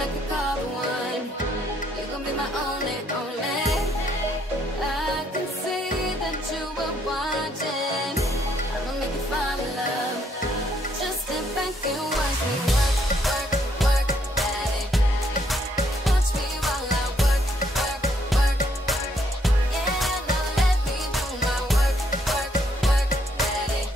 I could call the one. You gon' be my only, only. I can see that you were watching. I'ma make you fall in love. Just step back and